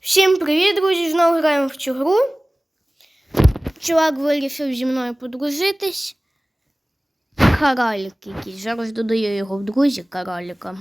Всім привіт, друзі! Знову граємо в цю гру. Чувак вирішив зі мною подружитись. Каралік якийсь. Зараз додаю його в друзі караліка.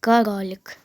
Каралік.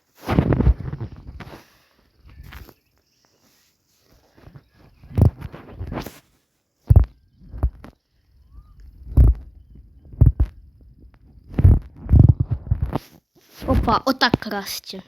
Опа, отак красти.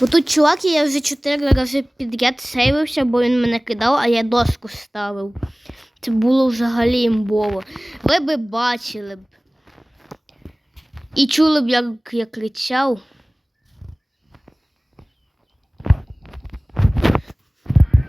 Бо тут чувак, я вже чотири рази підряд сейвився, бо він мене кидав, а я доску ставив. Це було взагалі імбово. Ви би бачили б. І чули б, як я кричав.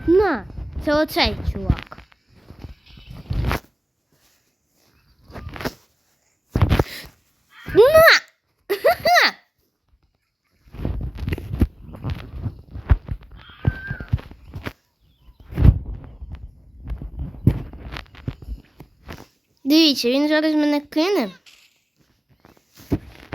На, це оцей чувак. На! Ха-ха! Дивіться, він зараз мене кине.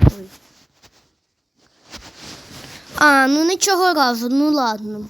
Ой. А, ну нічого разу, ну ладно.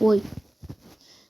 Ой.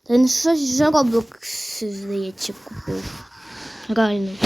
Та він щось за Roblox, здається, купив. Реально.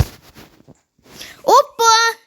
Опа!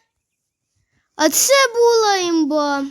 А це була імба.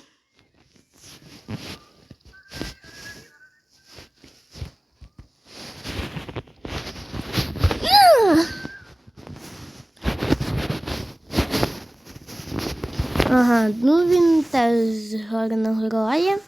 Ага, ну він теж гарно грає.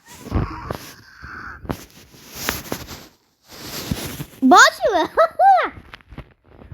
Бачили? Ха-ха!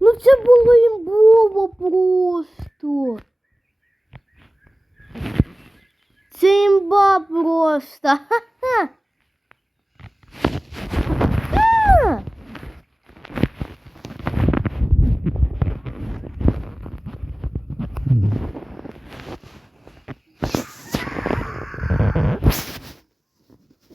Ну це було імбово просто. Це імба просто. Ха-ха. А!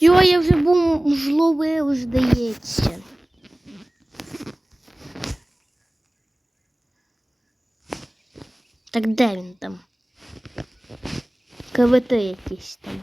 Йо, я вже був зловив, здається. Так де він там? КВТ якийсь там.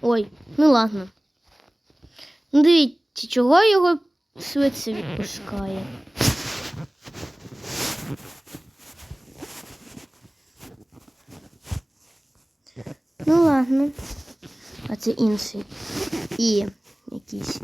Ой, ну ладно. Ну дивіться, чого його швидше відпускає. Ну ладно. А це інший. І якийсь.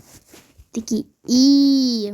Такий і.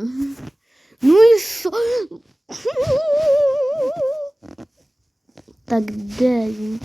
Ну і що? Так де він?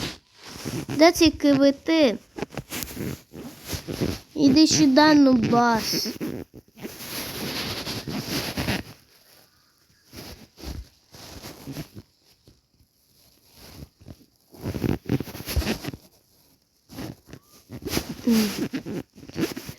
Де цей КВТ? Іди сюди, ну бас.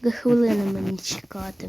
Три хвилини мені чекати.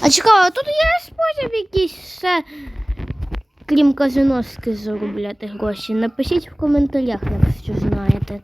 А чекай, а тут є спосіб якийсь ще, крім казиноски, заробляти гроші. Напишіть в коментарях, якщо знаєте.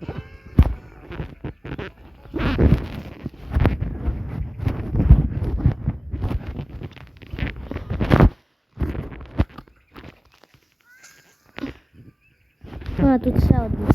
А, тут ще одне.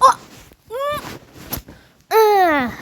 О! Ех.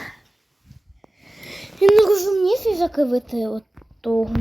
Я не розумніший закривити от того.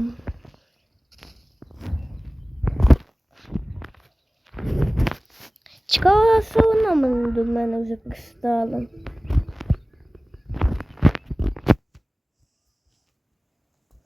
Чекала, що вона мене до мене вже пристала.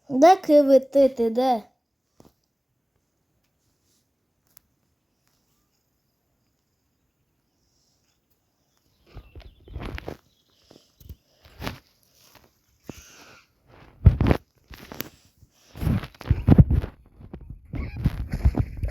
Де кривити ти, де?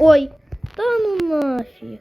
Ой, да ну нафіг.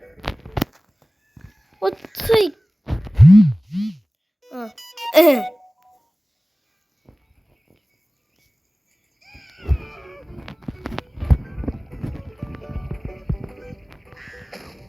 Оцей. А. Е.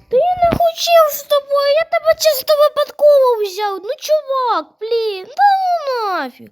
Та я не с з тобою, я тебе чисто випадково взяв. Ну чувак, блин, да ну нафиг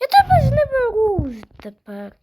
Я тебе ж не беру тепер.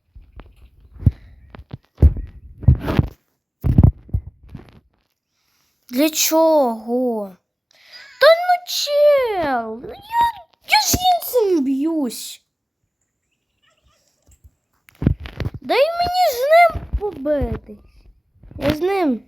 Для чого? Та ну чел, ну я, я ж іншим б'юсь. Дай мені з ним побитись. Я з ним.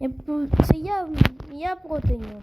Я, це я, я проти нього.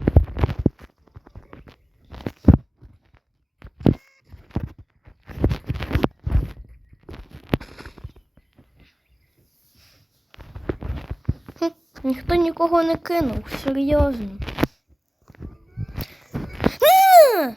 Ніхто нікого не кинув, серйозно. На!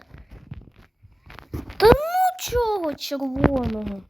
Та ну чого червоного?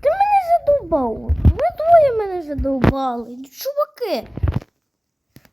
Ти мене задовбав. Ви двоє мене задовбали. Чуваки.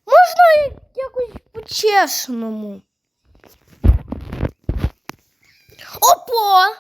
Можна якось по-чесному. Опа!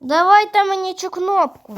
Давайте мені цю кнопку.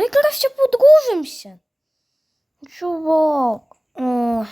Та й краще подружимося. Чувак. Ой.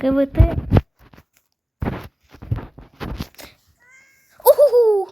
Кивити. Угу.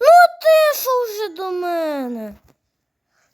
Ну, а ти що вже до мене?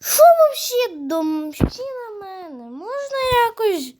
Що всі до всі на мене? Можна якось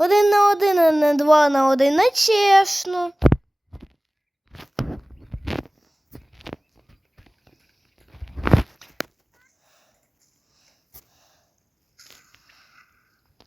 один на один, а не два на один, не чесно.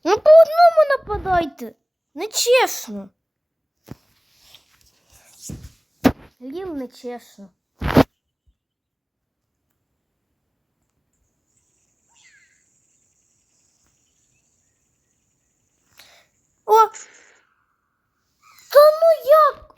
Ну, по одному нападайте. Нечесно. Лів нечесно. О! Та ну як?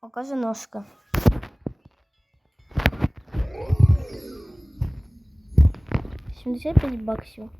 Покажи ножка. Сімдесят п'ять баксів.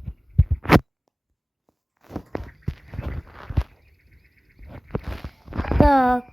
Так.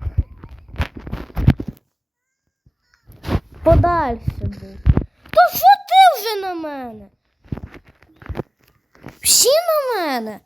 Подальше був. То що ти вже на мене? Всі на мене?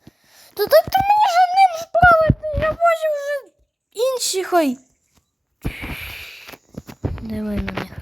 То так ти мені за ним справити, я бачу вже інші хай. На них.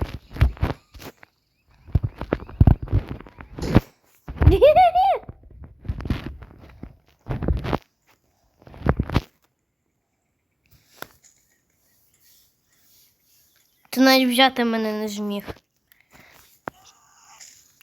Ти навіть взяти мене не зміг.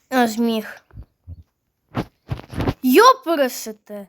А зміг. Йопересете.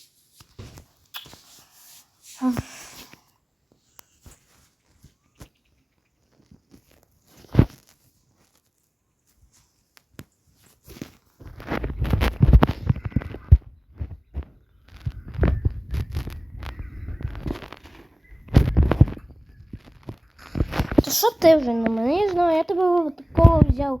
То що ти вже на мене? Знаю, я тебе випадково взяв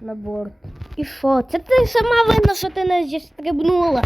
на борт. І що? Це ти сама винна, що ти не зістрибнула.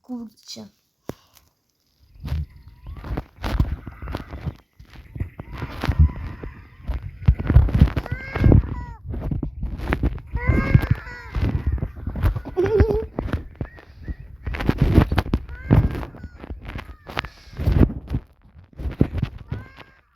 Курча.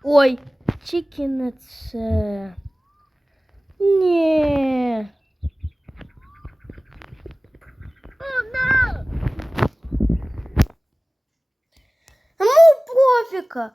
Ой, це. Ні. Профіка.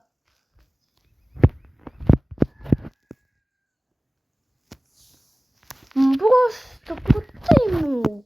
М, Просто крутий мув.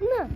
На.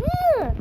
На.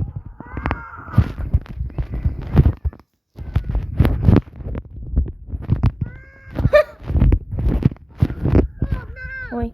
Ой.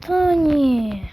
Та ні.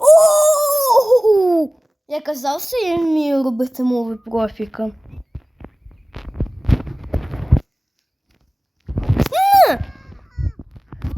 О! Я казав, що я вмію робити мови профіка.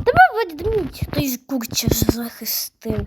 Тебе ведмідь, той курча захистив.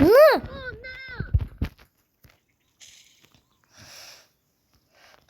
На!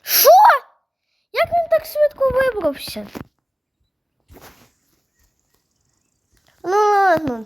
Що? Як він так швидко вибрався? Ну ладно.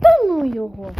Та ну його.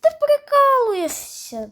Ти прикалуєшся.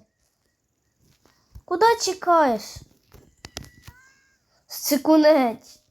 Куди чекаєш? Секунець.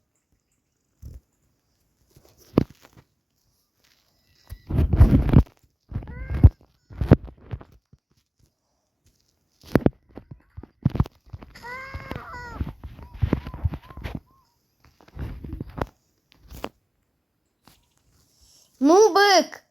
Ну, бик.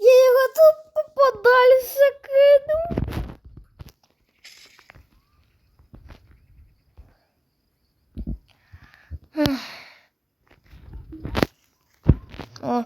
Я його тут подальше кину. О.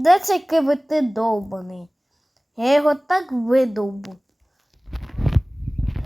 Де цей кивити довбаний? Я його так видовбу.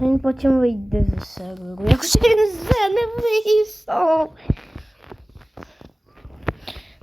Він потім вийде з серверу. Якщо він все не вийшов.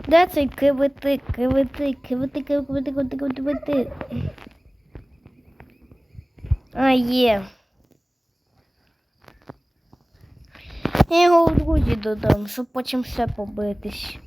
Де цей кивити, кивити, кивити, кивити, кивити, кивити. А, є. Я його в друзі додам, щоб потім все побитись.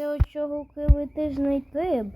Я все очого кивити знайти б.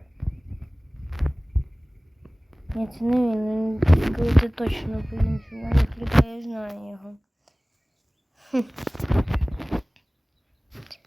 Ні, це не він, він кивити точно по-іншому, тільки я знаю його.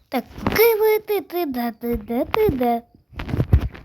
Так, кивити ти де, ти де, ти де.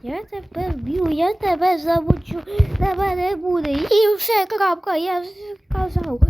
Я тебе вб'ю, я тебе замучу, тебе не буде. І все, крапка, я ж казав.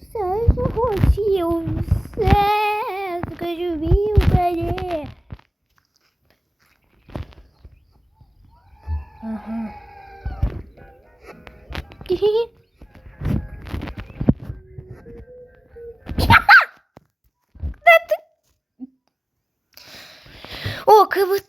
Все, що хотів, все,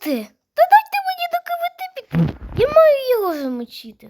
О, кивити. Та дайте мені до кивити під. Я маю його замочити.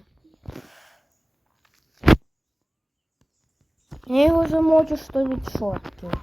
Я його замочу 100%.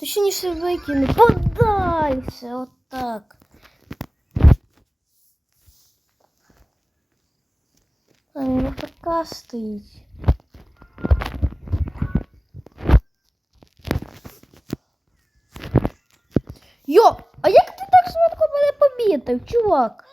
Точніше викину. Подайся, отак. А він така стоїть. там чувак.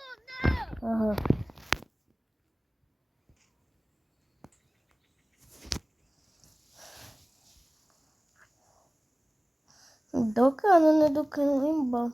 Ага. Доки воно не до Килимба.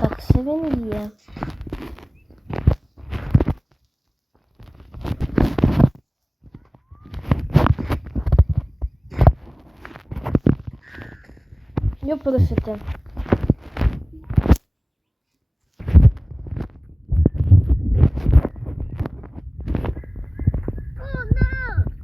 Так, все він є. Я просите.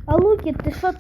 А Луки, ти що?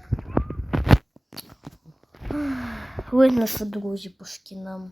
Що друзі пушки шкінам.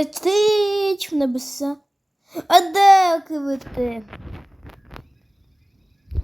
Летить в небеса. А де кивити?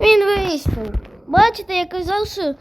Він вийшов. Бачите, я казав, що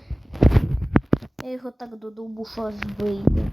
я його так додовбу, що аж вийде.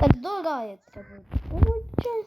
Так до рая треба. Короче.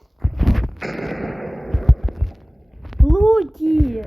Лукі!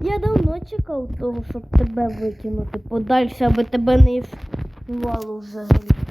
Я давно чекав того, щоб тебе викинути подальше, аби тебе не існувало взагалі.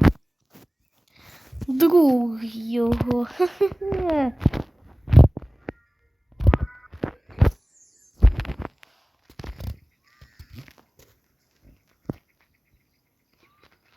Друг його.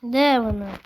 Де вона?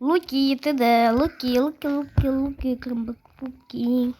Луки, ти де? Луки, луки, луки, луки, крамбакуки.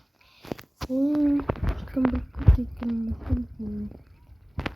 Крамбакуки, крамбакуки.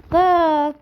Так.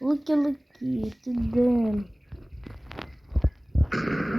Луки, луки, ти де?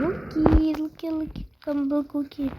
Луки, луки, луки, камбакуки.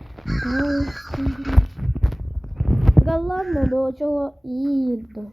Та ладно, до чого їду.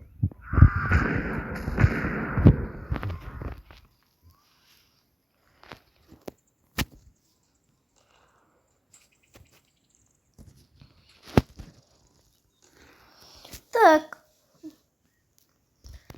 Так.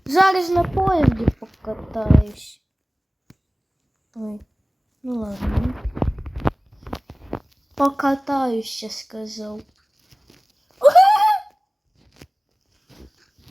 Зараз на поїзді покатаюсь. Ой, Ну ладно. Покатаюся, сказав.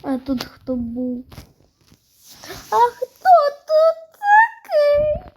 А тут хто був? А хто тут такий?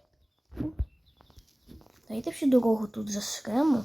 Дайте всю дорогу тут засремо.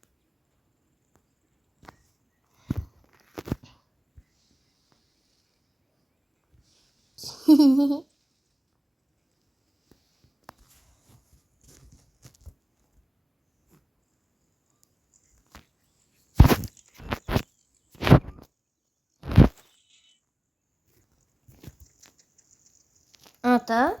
А, так?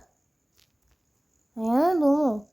Я не думав.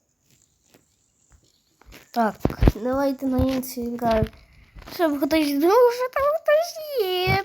Так, давайте на інші граю. Щоб хтось думав, що там хтось є.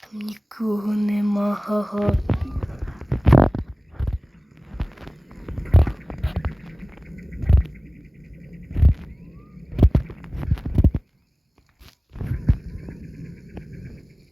Там нікого нема, га-га.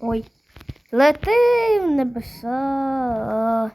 Ой. Лети в небеса.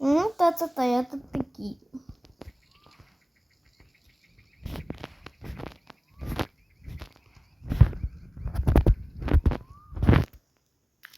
Ну, та це та я тут такий.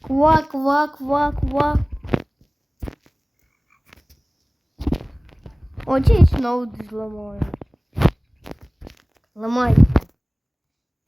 Ква, ква, ква, ква. Очень снова взломаю. Ломайся.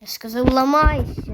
Я сказал, ломайся.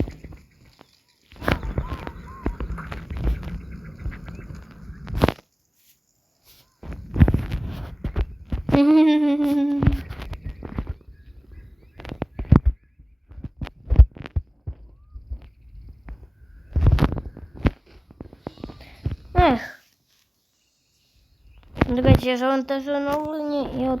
Ребят, я завантажу оновлення и вот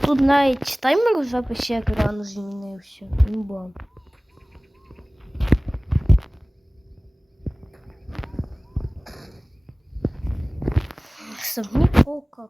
тут навіть таймер у записі екрану змінився. Імба. Сабні полка.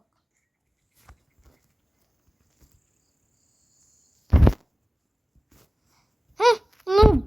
Ну,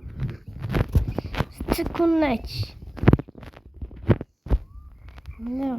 це.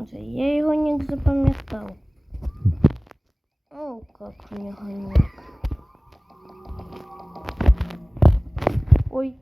Же, я його не запам'ятав. О, как у нього ник. Ой.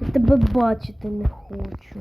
Я тебе бачити не хочу.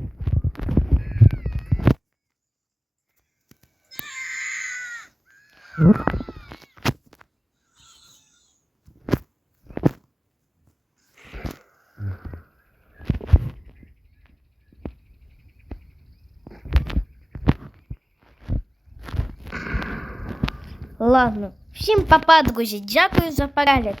Ладно, всім папа, друзі. Дякую за перегляд.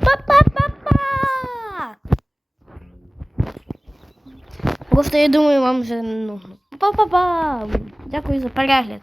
Па-па-па-па! Просто я думаю, вам вже ну. Па-па-па! Дякую за перегляд.